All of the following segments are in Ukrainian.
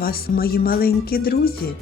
вас, мої маленькі друзі!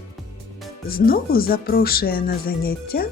Знову запрошує на заняття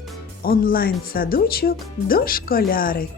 онлайн-садочок Дошколярик.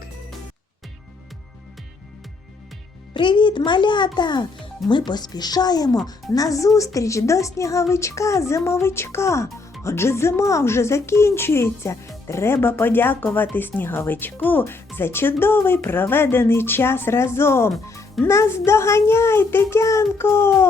Привіт, малята! Ми поспішаємо на зустріч до сніговичка зимовичка. Адже зима вже закінчується. Треба подякувати сніговичку за чудовий проведений час разом. Нас доганяй, Тетянко,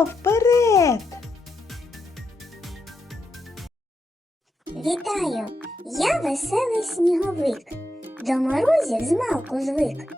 веселий сніговик. До морозів змалку звик.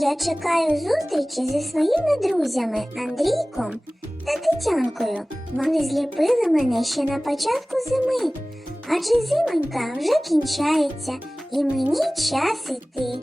Я чекаю зустрічі зі своїми друзями Андрійком та Тетянкою. Вони зліпили мене ще на початку зими. Адже зимонька вже кінчається і мені час іти.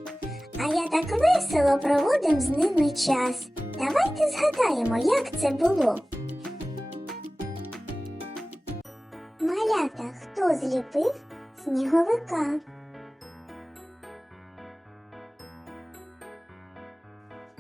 А я так весело проводим з ними час. Давайте згадаємо, як це було. Малята, хто зліпив сніговика?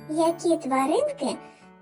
Які тваринки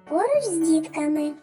поруч з дітками?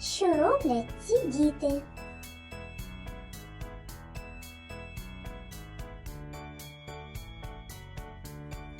Що роблять ці діти?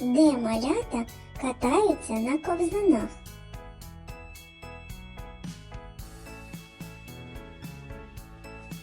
Де малята катаються на ковзанах?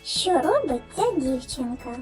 Що робить ця дівчинка?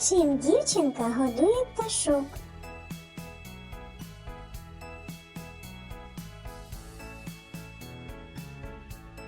Чим дівчинка годує пташок?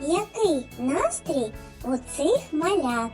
Який настрій у цих малят?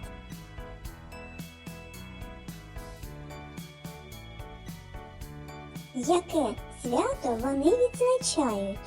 Яке свято вони відзначають?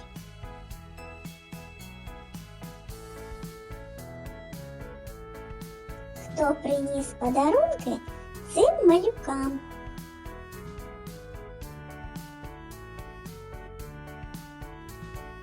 Хто приніс подарунки цим малюкам?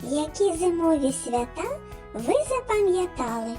Які зимові свята ви запам'ятали?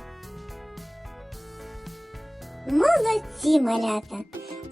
Молодці малята!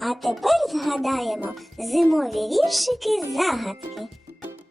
А тепер згадаємо зимові віршики загадки.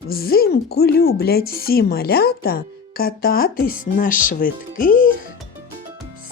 Взимку люблять всі малята кататись на швидких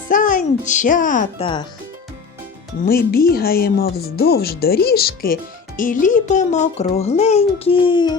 санчатах. Ми бігаємо вздовж доріжки і ліпимо кругленькі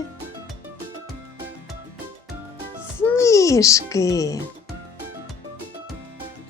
сніжки.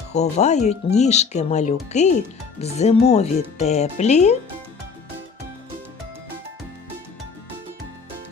Ховають ніжки малюки в зимові теплі.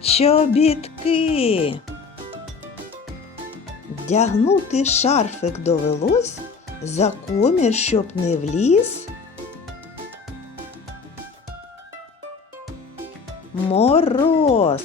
Чобітки. Вдягнути шарфик довелось за комір, щоб не вліз. Мороз.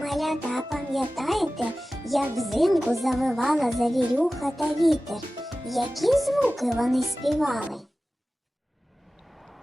Малята, пам'ятаєте, як взимку завивала завірюха та вітер? Які звуки вони співали?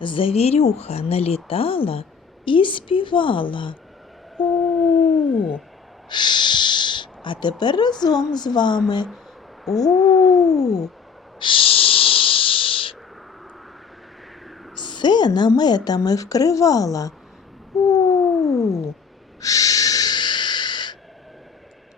Завірюха налітала і співала. У. А тепер разом з вами. У. Ш. Все наметами вкривала. У.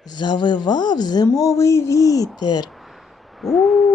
Завивав зимовий вітер. У.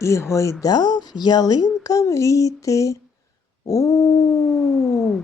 І гойдав ялинкам віти. У.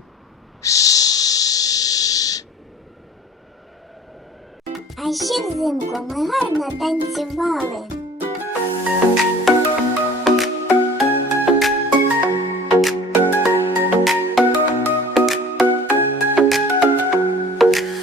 А ще взимку ми гарно танцювали.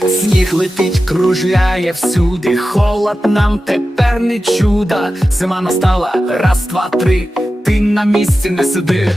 Сніг летить, кружляє всюди, холод нам тепер не чудо. Зима настала, раз, два, три, ти на місці не сиди.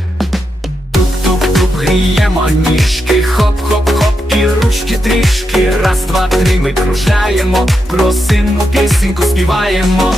Гріємо ніжки, хоп-хоп-хоп, і ручки трішки. Раз, два, три, ми кружляємо, просимо пісеньку співаємо.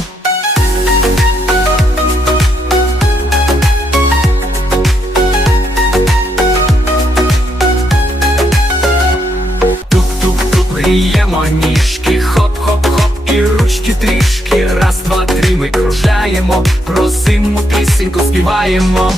Туп-туп-туп, гріємо ніжки, хоп-хоп-хоп, і ручки трішки. Раз, два, три, ми кружаємо, про зиму пісеньку співаємо.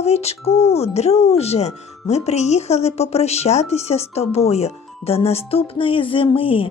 Сніговичку, друже, ми приїхали попрощатися з тобою до наступної зими.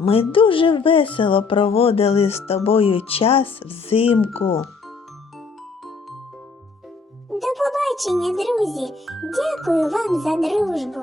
Ми дуже весело проводили з тобою час взимку. До побачення, друзі! Дякую вам за дружбу.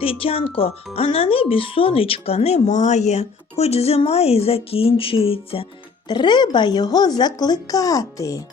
Тетянко, а на небі сонечка немає, хоч зима і закінчується. Треба його закликати.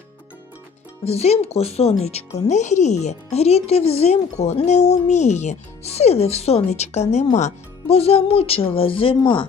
Взимку сонечко не гріє, гріти взимку не уміє. Сили в сонечка нема, бо замучила зима.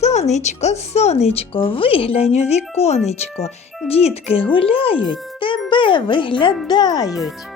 Сонечко, сонечко, виглянь у віконечко, дітки гуляють, тебе виглядають.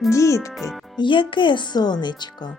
Дітки, яке сонечко?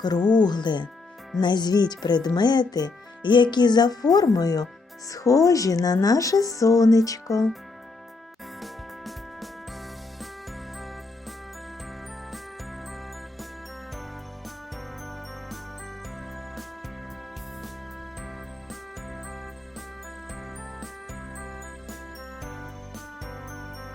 Кругле. Назвіть предмети, які за формою схожі на наше сонечко.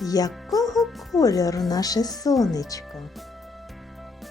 Якого кольору наше сонечко?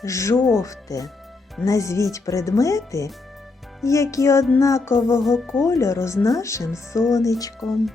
Жовте. Назвіть предмети, які однакового кольору з нашим сонечком.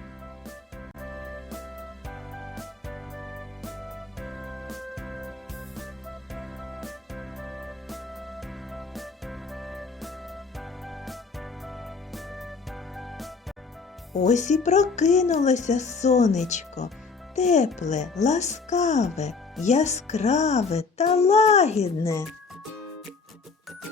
Ось і прокинулося сонечко, тепле, ласкаве, яскраве та лагідне.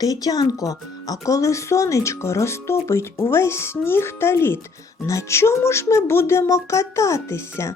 Тетянко, а коли сонечко розтопить увесь сніг та лід, на чому ж ми будемо кататися?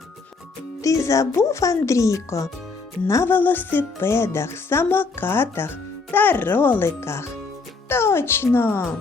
Ти забув, Андрійко, на велосипедах, самокатах та роликах. Точно!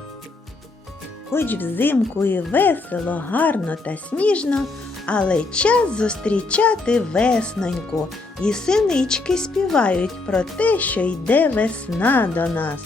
Хоч взимку і весело, гарно та сніжно, але час зустрічати весноньку, і синички співають про те, що йде весна до нас.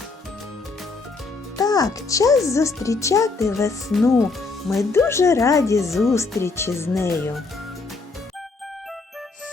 Так, час зустрічати весну. Ми дуже раді зустрічі з нею.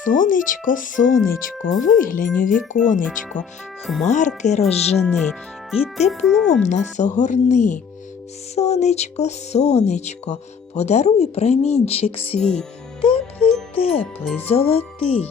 Сонечко, сонечко, виглянь у віконечко, хмарки розжени і теплом нас огорни. Сонечко, сонечко, подаруй промінчик свій, теплий, теплий, золотий.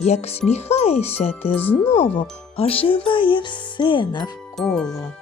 Як сміхаєшся ти знову, оживає все навколо.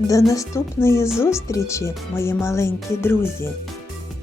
До наступної зустрічі, мої маленькі друзі.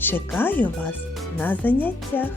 Чекаю вас на заняттях.